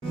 รู้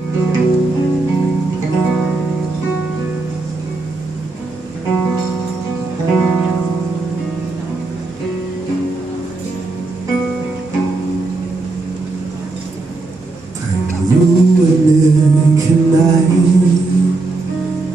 ว่าเหนื่อยแค่ไหน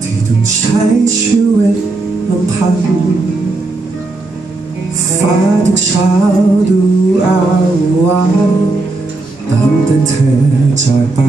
ที่ต้องใช้ชีวิตลำพังฟ้าทุกเช้าดูอ้างว้าง ตั้งแต่เธอจากไป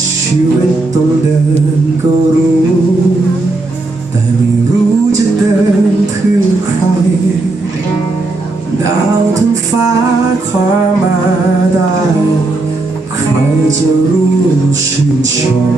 ชีวิตต้องเดินก็รู้ แต่ไม่รู้จะเดินเพื่อใคร ดาวทั้งฟ้าคว้ามาได้ ใครจะรู้ชื่นชม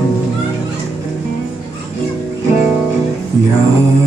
ยา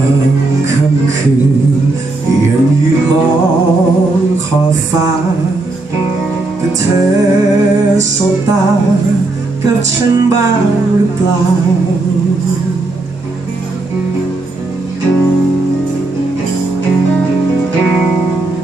กับฉันบ้างหรือเปล่า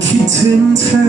คิดถึงเธอ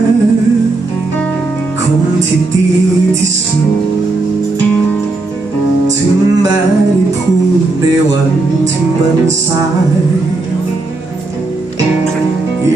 คนที่ดีที่สุด ถึงแม้ได้พูดในวันที่มันสาย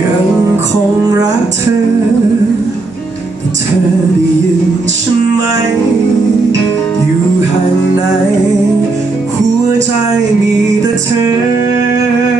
ยังคงรักเธอ แต่เธอได้ยินฉันไหม อยู่ห่างในหัวใจมีแต่เธอ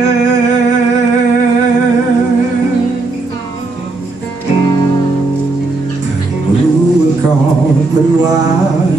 รู้ว่ากอดมันหวาน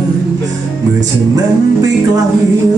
เมื่อเธอนั้นไปไกล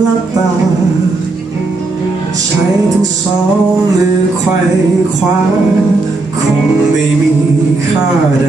ลับตา ใช้ทั้งสองมือไขว้คว้าคงไม่มีค่าใด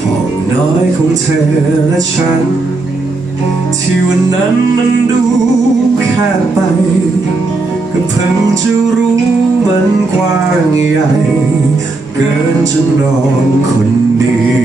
ห้องน้อยของเธอและฉัน ที่วันนั้นมันดูแค่ไป ก็เพิ่งจะรู้มันกว้างใหญ่ เกินจะนอนคนเดียว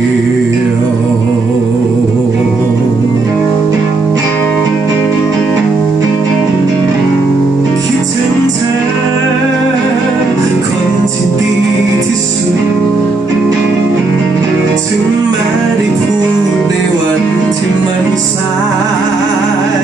ที่มันสา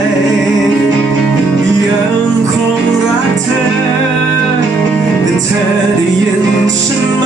ยยังคงรักเธอแต่เธอได้ยินฉันไหม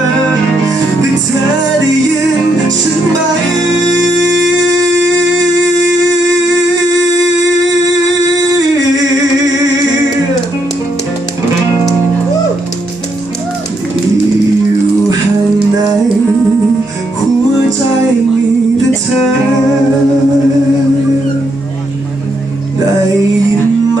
ได้ยินไหม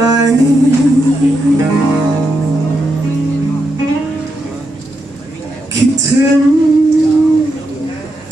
คิดถึง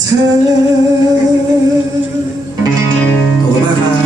เธอขอบคุณมากครับ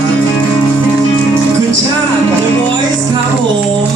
คุณชาติ The Voice ครับผม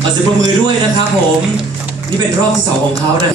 เอาเสียงปรบมือด้วยนะครับผม นี่เป็นรอบที่สองของเขานะ